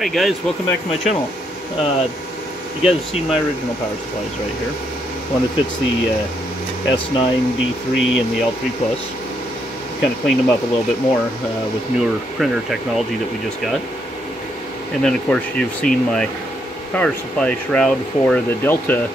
Alright guys, welcome back to my channel. Uh, you guys have seen my original power supplies right here. One that fits the uh, S9, D3, and the L3 Plus. Kind of cleaned them up a little bit more uh, with newer printer technology that we just got. And then of course you've seen my power supply shroud for the Delta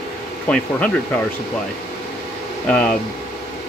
2400 power supply. Um,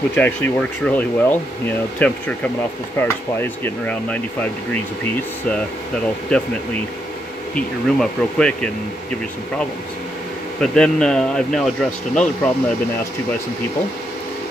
which actually works really well. You know, temperature coming off this power supply is getting around 95 degrees apiece. Uh, that'll definitely heat your room up real quick and give you some problems. But then uh, I've now addressed another problem that I've been asked to by some people,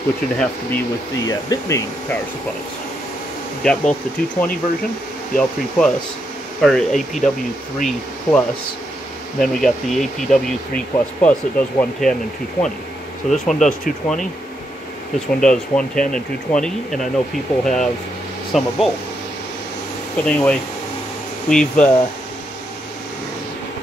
which would have to be with the uh, Bitmain power supplies. We've got both the 220 version, the L3 Plus, or APW3 Plus, then we got the APW3 Plus Plus that does 110 and 220. So this one does 220, this one does 110 and 220, and I know people have some of both. But anyway, we've uh,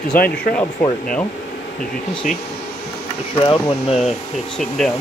designed a shroud for it now, as you can see. The shroud, when uh, it's sitting down,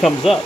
comes up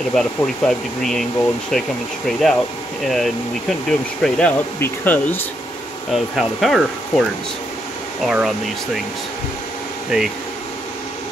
at about a 45 degree angle instead of coming straight out. And we couldn't do them straight out because of how the power cords are on these things. They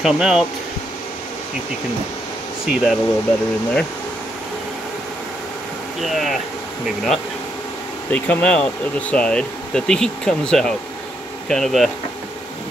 come out, see if you can see that a little better in there. Yeah, maybe not. They come out of the side that the heat comes out. Kind of a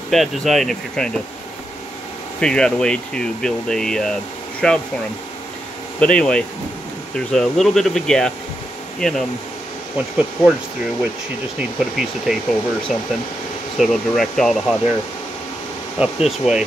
bad design if you're trying to figure out a way to build a uh, shroud for them. But anyway, there's a little bit of a gap in them once you put the cords through, which you just need to put a piece of tape over or something so it'll direct all the hot air up this way.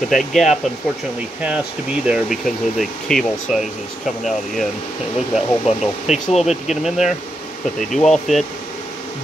But that gap, unfortunately, has to be there because of the cable sizes coming out of the end. Look at that whole bundle. Takes a little bit to get them in there, but they do all fit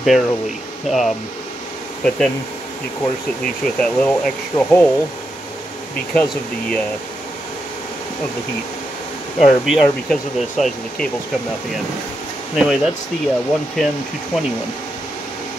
barely. Um, but then, of course, it leaves you with that little extra hole because of the uh, of the heat, or, be, or because of the size of the cables coming out the end. Anyway, that's the uh, 110 220 one.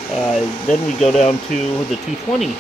Uh, then we go down to the 220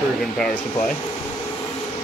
version power supply.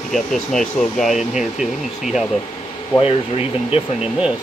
You got this nice little guy in here too, and you see how the wires are even different in this.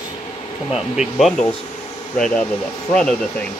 Come out in big bundles right out of the front of the thing.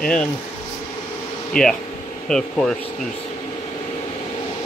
And yeah, of course, there's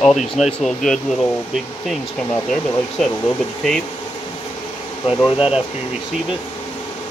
all these nice little good little big things come out there, but like I said, a little bit of tape right over that after you receive it,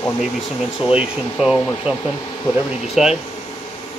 or maybe some insulation foam or something, whatever you decide.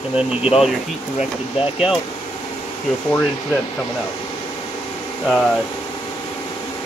And then you get all your heat directed back out through a 4 inch vent coming out. Uh,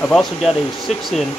I've also got a 6 inch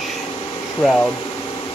shroud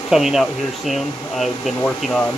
coming out here soon. I've been working on.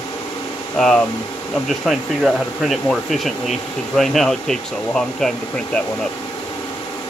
Um, I'm just trying to figure out how to print it more efficiently because right now it takes a long time to print that one up.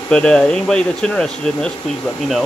But uh, anybody that's interested in this, please let me know.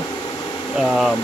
Um,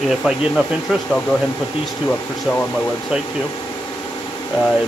if I get enough interest, I'll go ahead and put these two up for sale on my website too. Uh,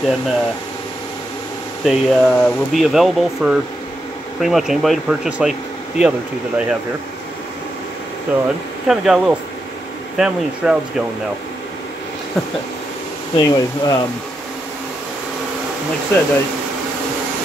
then uh, they uh, will be available for pretty much anybody to purchase like the other two that I have here. So I've kind of got a little family and shrouds going now. anyway, um, like I said, I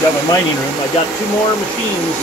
got my mining room. I got two more machines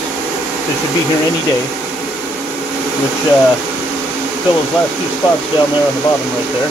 that should be here any day, which uh, fill those last two spots down there on the bottom right there.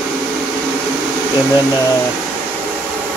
And then uh,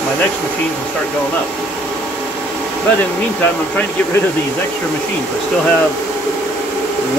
my next machines will start going up. But in the meantime, I'm trying to get rid of these extra machines. I still have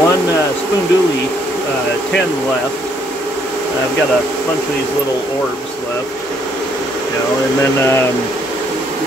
one uh, Spondoolies uh, 10 left. I've got a bunch of these little orbs left. You know, and then um,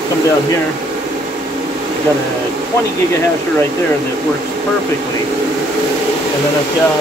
come down here. I've got a 20 gigahasher right there that works perfectly. And then I've got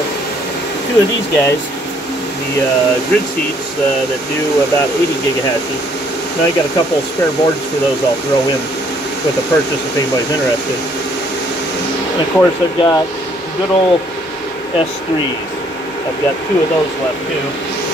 two of these guys, the uh, GridSeeds uh, that do about 80 gigahashes. Now I got a couple spare boards for those I'll throw in with a purchase if anybody's interested. And of course I've got good old S3s. I've got two of those left too.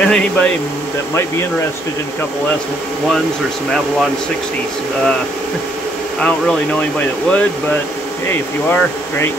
And anybody that might be interested in a couple S1s or some Avalon 60s, uh, I don't really know anybody that would, but hey, if you are, great.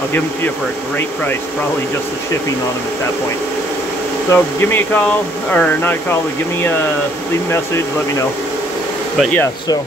I'll give them to you for a great price, probably just the shipping on them at that point. So give me a call, or not a call, but give me a, leave a message, let me know. But yeah, so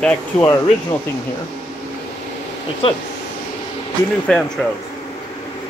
back to our original thing here. Like I said, two new fan shrouds.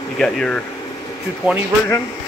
You got your 220 version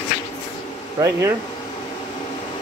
right here,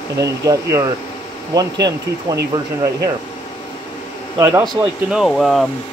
and then you've got your 110 220 version right here. I'd also like to know, um,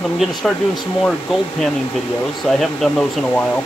I'm going to start doing some more gold panning videos. I haven't done those in a while,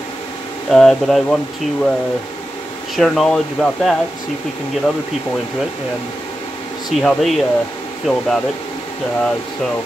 uh, but I wanted to uh, share knowledge about that, see if we can get other people into it, and see how they uh, feel about it. Uh, so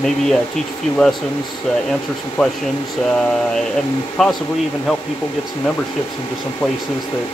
maybe uh, teach a few lessons, uh, answer some questions, and possibly even help people get some memberships into some places that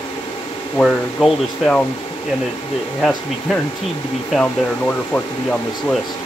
where gold is found and it, it, has to be guaranteed to be found there in order for it to be on this list.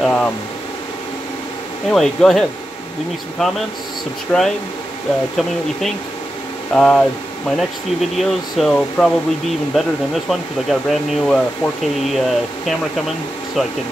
Um, anyway, go ahead. Leave me some comments, subscribe, uh, tell me what you think. Uh, my next few videos will probably be even better than this one because I got a brand new uh, 4K uh, camera coming so I can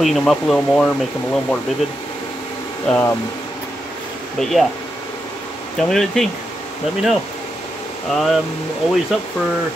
clean them up a little more, make them a little more vivid. Um, but yeah, tell me what you think. Let me know. I'm always up for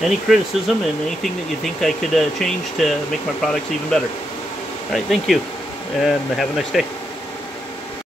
any criticism and anything that you think I could uh, change to make my products even better. All right, thank you, and have a nice day.